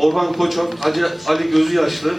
Orhan Koçok, Hacı Ali Gözü Yaşlı,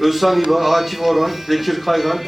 Özhan İba, Akif Orhan, Bekir Kaygan,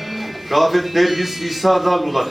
Rafet Nergis, İsa Dalbular.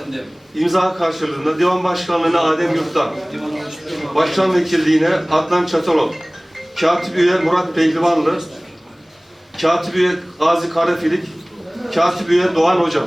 İmza karşılığında Divan Başkanlığı'na Adem Yurttan, Başkan Vekilliğine Adnan Çatalov, Katip Üye Murat Pehlivanlı, Katip Üye Gazi Karafilik, Katip Üye Doğan Hocam.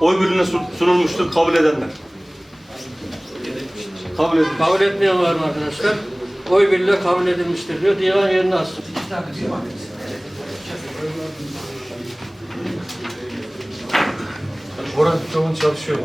Oy birliğine sun- sunulmuştur kabul edenler. Kabul edilmiş. Kabul etmeyen var mı arkadaşlar? Oy birliğiyle kabul edilmiştir diyor. Divan yerine alsın. Orhan Çoğun çalışıyor.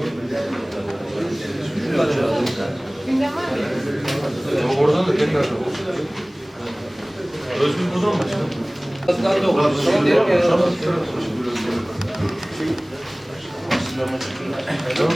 Ama oradan da arada. Özgür buradan mı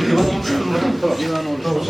divan olmuştur mu?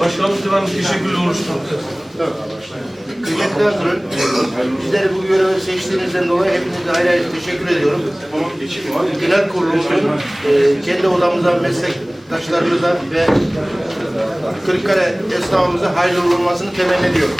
Başkanımız divanımız teşekkürle oluşturdu. Kıymetli Hazırın, bizleri bu göreve seçtiğinizden dolayı hepinize ayrı ayrı teşekkür ediyorum. Genel kurulumuzun e, kendi odamıza, meslektaşlarımıza ve Kırıkkale esnafımıza hayırlı olmasını temenni ediyorum.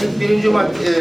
Şimdi birinci madde, e,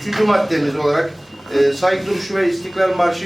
üçüncü maddemiz olarak e, saygı duruşu ve istiklal marşı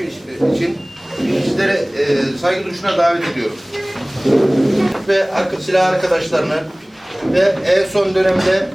için sizlere e, saygı duruşuna davet ediyorum ve silah arkadaşlarını ve en son dönemde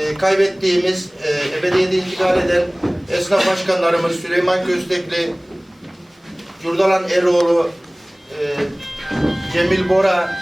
e, kaybettiğimiz, e, ebediyete intikal eden esnaf başkanlarımız Süleyman Köstekli, Yurdalan Eroğlu, e, Cemil Bora,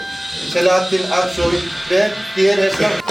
Selahattin Aksoy ve diğer esnaf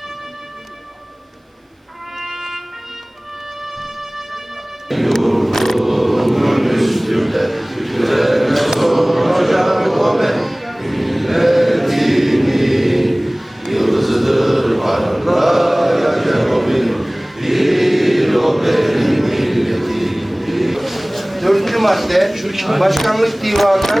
Dördüncü madde, başkanlık divanına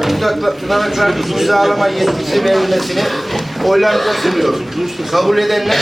tutanaklar imzalama yetkisi verilmesini oylarınıza sunuyorum. Kabul edenler,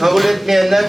kabul etmeyenler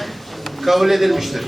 kabul edilmiştir.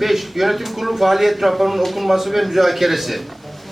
5. Yönetim kurulu faaliyet raporunun okunması ve müzakeresi.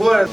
Bu arada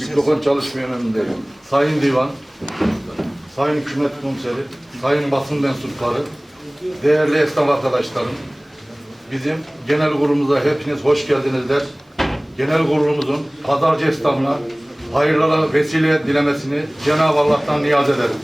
Mikrofon çalışmayan önünde. Sayın Divan, Sayın Hükümet Komiseri, Sayın basın mensupları, değerli esnaf arkadaşlarım, bizim genel kurulumuza hepiniz hoş geldiniz der. Genel kurulumuzun pazarcı esnafına hayırlara vesile dilemesini Cenab-ı Allah'tan niyaz ederim.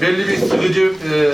Belli bir sıkıcı e,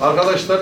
arkadaşlar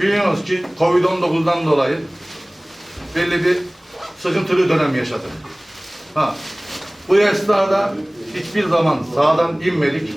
biliyorsunuz ki Covid-19'dan dolayı belli bir sıkıntılı dönem yaşadık. Ha, bu esnada hiçbir zaman sağdan inmedik.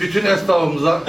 Bütün esnafımıza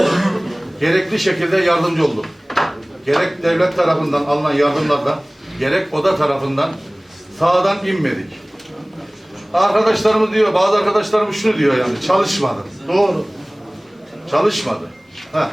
gerekli şekilde yardımcı olduk. Gerek devlet tarafından alınan yardımlardan, gerek oda tarafından sağdan inmedik. Arkadaşlarımız diyor, bazı arkadaşlarımız şunu diyor yani, çalışmadı. Doğru. Çalışmadı. Ha,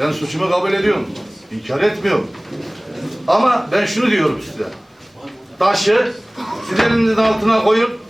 ben suçumu kabul ediyorum. İnkar etmiyorum. Ama ben şunu diyorum size taşı siz elinizin altına koyup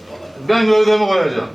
ben gövdemi koyacağım.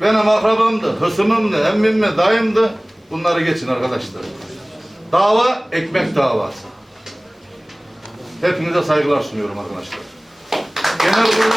Benim akrabamdı, hısımımdı, emmimdi, dayımdı. Bunları geçin arkadaşlar. Dava ekmek davası. Hepinize saygılar sunuyorum arkadaşlar. Genel kurulun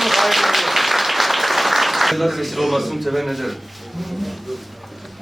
saygılar. vesile olmasını temenni ederim.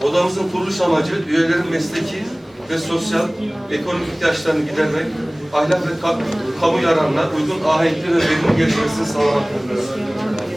Odamızın kuruluş amacı üyelerin mesleki ve sosyal, ekonomik ihtiyaçlarını gidermek, ahlak ve ka- kamu yararına uygun ahenkli ve verimli gelişmesini sağlamaktır.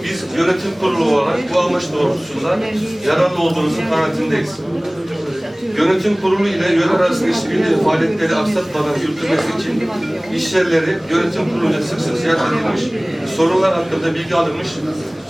Biz yönetim kurulu olarak bu amaç doğrultusunda yararlı olduğumuzun kanaatindeyiz. Yönetim kurulu ile yöre arasında işbirliği faaliyetleri aksatmadan yürütülmesi için iş yerleri yönetim kurulunca sık sık ziyaret edilmiş, sorunlar hakkında bilgi alınmış,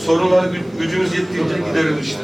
sorunlar gü- gücümüz yettiğince giderilmiştir.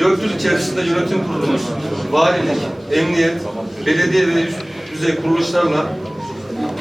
Dört yıl içerisinde yönetim kurulumuz, valilik, emniyet, belediye ve üst düzey kuruluşlarla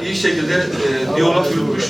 iyi şekilde e, diyalog yürütmüş,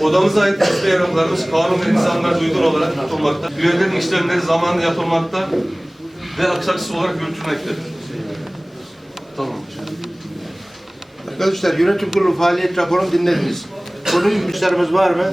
Odamıza ait resmi evraklarımız kanun ve nizamlara uygun olarak tutulmakta. Üyelerin işlemleri zamanında yapılmakta ve aksaksız olarak yürütülmektedir. Tamam. Arkadaşlar yönetim kurulu faaliyet raporunu dinlediniz. Konu görüşlerimiz var mı?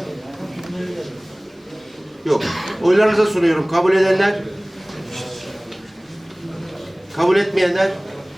Yok. Oylarınıza sunuyorum. Kabul edenler? Kabul etmeyenler?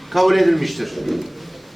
Kabul edilmiştir.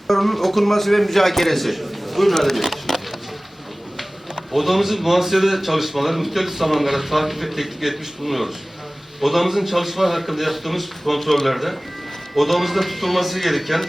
Sorunun okunması ve müzakeresi. Buyurun Adil. Odamızın muhasebe çalışmaları muhtelif zamanlara takip ve tetkik etmiş bulunuyoruz. Odamızın çalışma hakkında yaptığımız kontrollerde odamızda tutulması gereken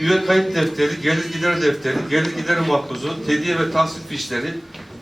üye kayıt defteri, gelir gider defteri, gelir gider makbuzu, tediye ve tahsil fişleri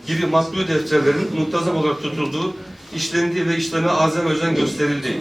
gibi makbul defterlerin muntazam olarak tutulduğu, işlendiği ve işleme azam özen gösterildiği.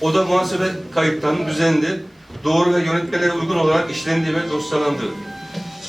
Oda muhasebe kayıtlarının düzenli, doğru ve yönetmelere uygun olarak işlendiği ve dosyalandığı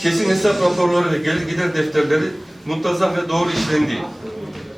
kesin hesap raporları ve gelir gider defterleri muntazam ve doğru işlendiği,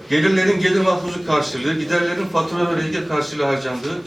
gelirlerin gelir mahfuzu karşılığı, giderlerin fatura ve vergi karşılığı harcandığı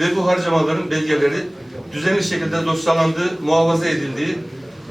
ve bu harcamaların belgeleri düzenli şekilde dosyalandığı, muhafaza edildiği,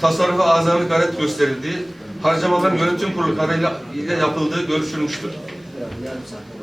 tasarrufa azami gayret gösterildiği, harcamaların yönetim kurulu kararıyla yapıldığı görüşülmüştür.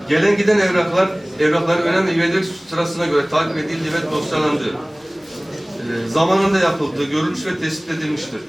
Gelen giden evraklar, evrakların önemli üyelik sırasına göre takip edildiği ve dosyalandığı, e, zamanında yapıldığı görülmüş ve tespit edilmiştir.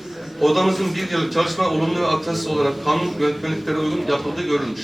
Odamızın bir yıllık çalışma olumlu ve aksaksız olarak kanun yönetmeliklere uygun yapıldığı görülmüş.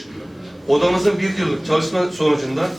Odamızın bir yıllık çalışma sonucunda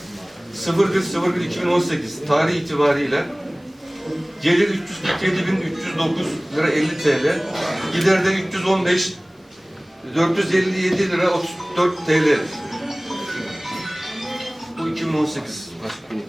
01.01.2018 tarihi itibariyle gelir 347.309 lira 50 TL, gider de 315 457 lira 34 TL. Bu 2018 başkanım.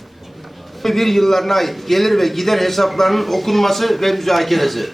Bir yıllarına ait gelir ve gider hesaplarının okunması ve müzakeresi.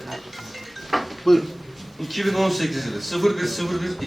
Buyurun. 2018 yılı 01 01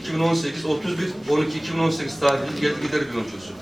2018 31 12 2018 tarihli gelir gider bilançosu.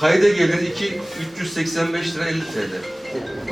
Kayda geliri 2 385 lira 50 TL.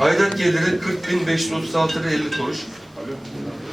Aidat geliri 40.536 lira 50 kuruş.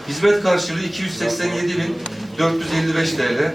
Hizmet karşılığı 287.455 TL.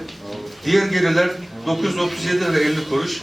Diğer gelirler 937 lira 50 kuruş.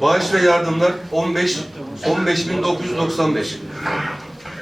Bağış ve yardımlar 15 15.995.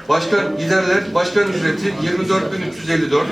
Başkan giderler, başkan ücreti 24.354.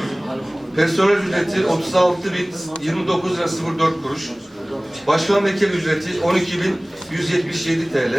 Personel ücreti 36.029 lira 04 kuruş. Başkan vekil ücreti 12.177 TL.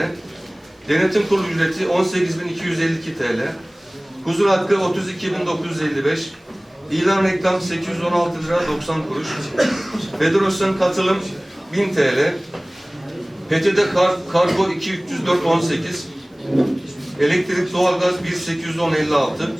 Denetim kurulu ücreti 18.252 TL. Huzur hakkı 32.955. İlan reklam 816 lira 90 kuruş. Federasyon katılım 1000 TL. PTT kar, kargo 2304 18. Elektrik, doğalgaz 1810 56.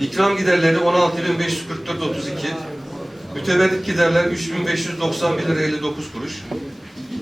İkram giderleri 16.544 32. Mütevellit giderler 3.591 lira 59 kuruş.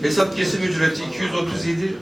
Hesap kesim ücreti 237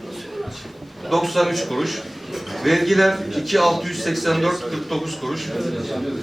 93 kuruş. Vergiler 2684 49 kuruş.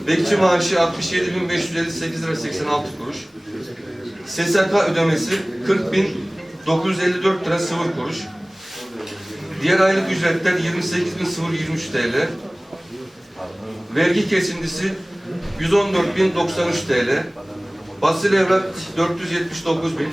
Bekçi maaşı 67.558 lira 86 kuruş. SSK ödemesi 40.954 lira 0 kuruş. Diğer aylık ücretler 28.023 TL. Vergi kesintisi 114.093 TL. Basil evrak 479 bin.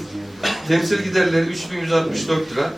Temsil giderleri 3164 lira.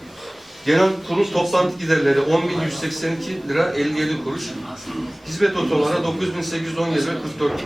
Genel kurul toplantı giderleri 10.182 lira 57 kuruş. Hizmet otolara 9.817 lira 44 kuruş.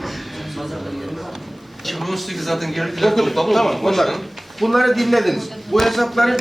2018 zaten Okuduk. toplamı Tamam. başkanım. Bunlar, bunları dinlediniz. Bu hesapları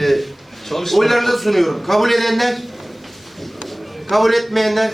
e, Çalışma- oylarınıza sunuyorum. Kabul edenler, kabul etmeyenler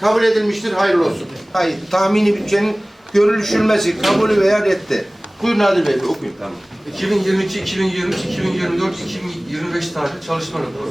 kabul edilmiştir. Hayırlı olsun. Hayır. Tahmini bütçenin görülüşülmesi, kabulü veya reddi. Buyurun Adil Bey, okuyun. Tamam. 2022, 2023, 2024, 2025 tarihli çalışma raporu.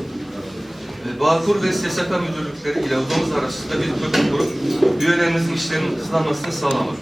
Ee, Bağkur ve SSK müdürlükleri ile odamız arasında bir köprü kurup üyelerimizin işlerinin hızlanmasını sağlamak.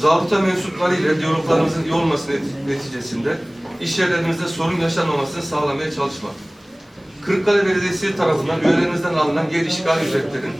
Zabıta mensupları ile diyaloglarımızın iyi olması net- neticesinde iş yerlerimizde sorun yaşanmamasını sağlamaya çalışmak. Kırıkkale Belediyesi tarafından üyelerimizden alınan yer işgal ücretlerin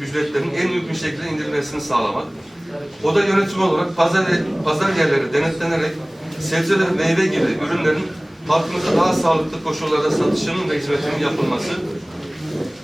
ücretlerin en uygun şekilde indirilmesini sağlamak. Oda yönetimi olarak pazar, pazar yerleri denetlenerek sebze ve meyve gibi ürünlerin halkımıza daha sağlıklı koşullarda satışının ve hizmetinin yapılması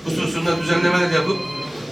hususunda düzenlemeler yapıp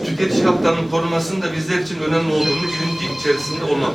tüketici haklarının korunmasının da bizler için önemli olduğunu bilinci içerisinde olmak.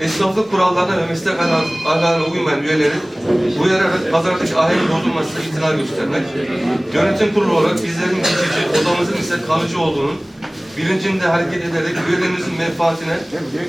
Esnaflık kurallarına ve meslek ahlak- ahlakına uymayan üyeleri uyararak pazardaki ahenk bozulmasına itina göstermek. Yönetim kurulu olarak bizlerin geçici, odamızın ise kalıcı olduğunun bilincinde hareket ederek üyelerimizin menfaatine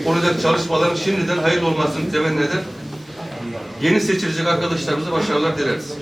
olacak çalışmaların şimdiden hayırlı olmasını temenni eder. Yeni seçilecek arkadaşlarımıza başarılar dileriz.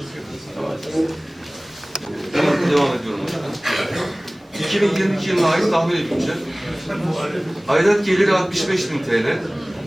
Devam ediyorum. 2022 yılına ait tahmin bütçe. Aidat geliri 65 bin TL,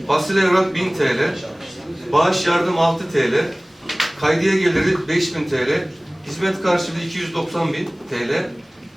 basılı evrak 1000 TL, bağış yardım 6 TL, kaydiye geliri 5000 TL, hizmet karşılığı 290 bin TL,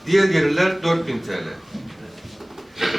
diğer gelirler 4000 TL.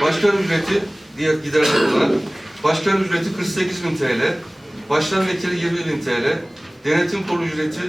Başkan ücreti diğer giderler olarak başkan ücreti 48 bin TL, başkan vekili 20 bin TL, denetim kurulu ücreti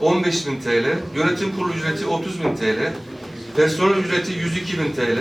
15 bin TL, yönetim kurulu ücreti 30 bin TL, personel ücreti 102 bin TL,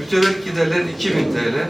mütevellit giderler 2 bin TL,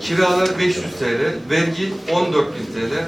kiralar 500 TL, vergi 14 bin TL,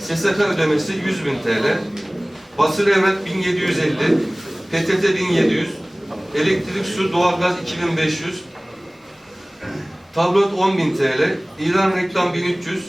SSK ödemesi 100 bin TL, basır evrak 1750, PTT 1700, elektrik, su, doğalgaz 2500, Tablot 10.000 TL, ilan reklam 1300,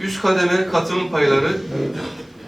üst kademe katılım payları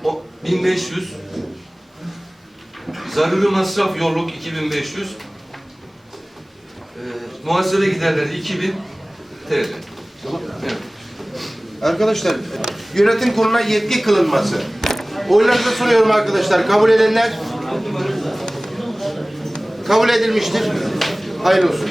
o- 1500, zaruri masraf yolluk 2500, e, muhasebe giderleri 2000 TL. Evet. Arkadaşlar, yönetim kuruluna yetki kılınması. Oylarınıza soruyorum arkadaşlar. Kabul edenler? Kabul edilmiştir. Hayırlı olsun.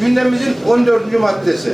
Gündemimizin 14. maddesi.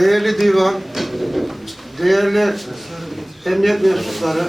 Değerli divan, değerli emniyet mensupları,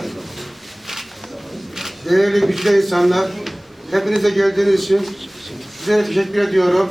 değerli güçlü insanlar, hepinize geldiğiniz için size teşekkür ediyorum.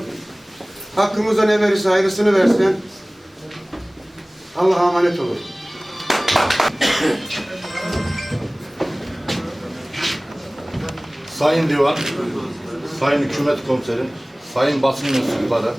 Hakkımıza ne verirse hayırlısını versin. Allah'a emanet olun. Sayın Divan, Sayın Hükümet Komiserim, Sayın basın mensupları,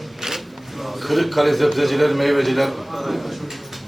Kırıkkale sebzeciler, meyveciler,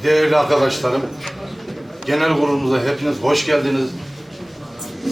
değerli arkadaşlarım, genel kurulumuza hepiniz hoş geldiniz.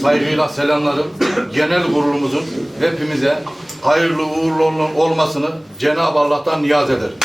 Saygıyla selamlarım. Genel kurulumuzun hepimize hayırlı uğurlu ol- olmasını Cenab-ı Allah'tan niyaz ederim.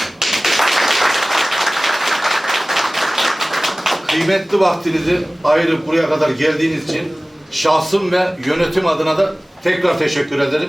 Kıymetli vaktinizi ayırıp buraya kadar geldiğiniz için şahsım ve yönetim adına da tekrar teşekkür ederim.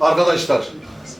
Arkadaşlar,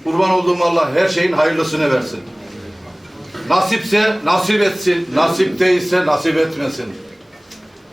kurban olduğum Allah her şeyin hayırlısını versin. Nasipse nasip etsin, nasip değilse nasip etmesin.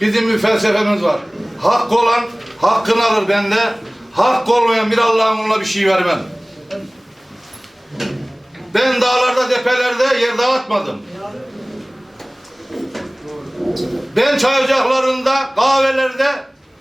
Bizim bir felsefemiz var. Hak olan hakkını alır bende. Hak olmayan bir Allah'ın onunla bir şey vermem. Ben dağlarda, tepelerde yer dağıtmadım. Ben çay ocaklarında, kahvelerde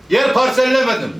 yer parsellemedim.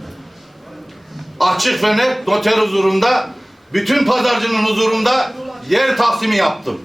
Açık ve net noter huzurunda, bütün pazarcının huzurunda yer taksimi yaptım.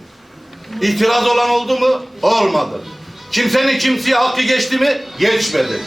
İtiraz olan oldu mu? Olmadı. Kimsenin kimseye hakkı geçti mi? Geçmedi.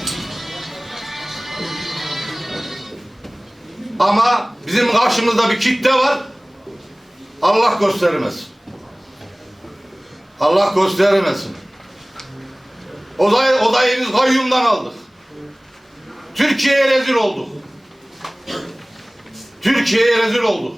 Ama bizim karşımızda bir kitle var. Allah göstermesin. Allah göstermesin. Odayı, odayı biz kayyumdan aldık. Türkiye'ye rezil olduk. Türkiye'ye rezil olduk.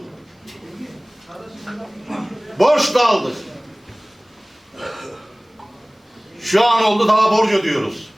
Borç da aldık. Şu an oldu daha borç ödüyoruz.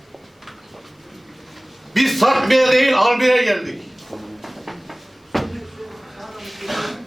Biz satmaya değil almaya geldik.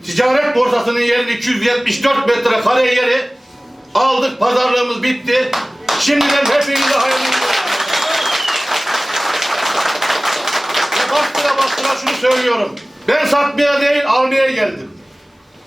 Ticaret borsasının yerini 274 metre kare yeri aldık pazarlığımız bitti. Şimdiden hepinize hayırlı olsun. Bastıra bastıra şunu söylüyorum. Ben satmaya değil almaya geldim.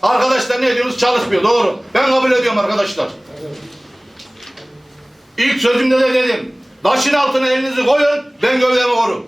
Arkadaşlar ne diyorsunuz? Çalışmıyor. Doğru. Ben kabul ediyorum arkadaşlar. İlk sözümde de dedim. Taşın altına elinizi koyun, ben gövdemi korum.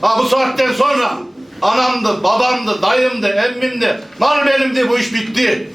Ha bu saatten sonra anamdı, babamdı, dayımdı, emmimdi, mal benimdi, bu iş bitti.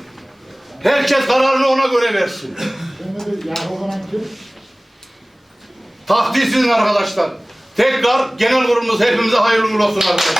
Herkes kararını ona göre versin. Takdir sizin arkadaşlar. Tekrar genel kurumumuz hepimize hayırlı uğurlu olsun arkadaşlar.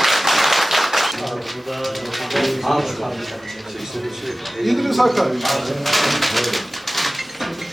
İdris Akar.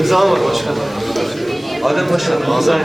İmza var başkanım. Adem Paşa, Azam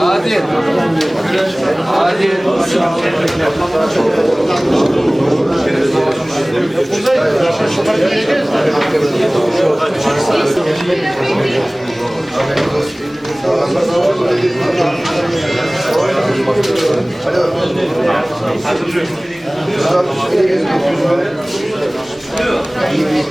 Adil. Adil.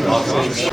Arkadaşlar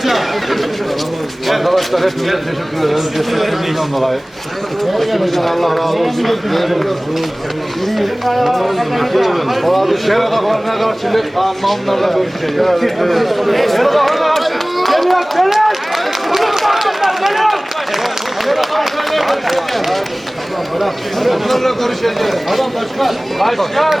Bunlarla görüşeceğiz. Adam başkan. Başkan.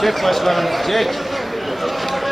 Çek başkanım, çek.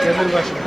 Demir başkanım.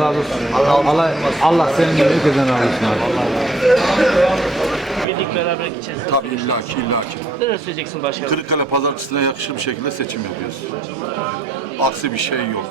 razı olsun. Allah, Allah senin gibi herkesten razı olsun. Birlik beraber gideceğiz. Tabii illaki illaki. Neler söyleyeceksin başkanım? Kırıkkale pazartesine yakışır bir şekilde seçim yapıyoruz. Aksi bir şey yok.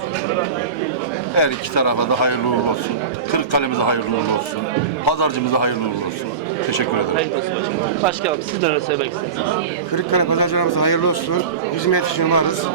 Her iki tarafa da hayırlı uğurlu olsun. Kırıkkale'mize hayırlı uğurlu olsun. Pazarcımıza hayırlı uğurlu olsun. Teşekkür ederim. Hayırlı olsun başkanım. Başkanım siz neler söylemek istersiniz? Kırıkkale pazarcılarımıza hayırlı olsun. Hizmet için varız.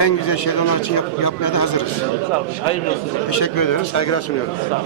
En güzel şeyler onlar için yap- yapmaya da hazırız. Sağ olun. Hayırlı olsun. Teşekkür ediyoruz. Saygılar sunuyoruz. Sağ olun.